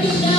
Christian.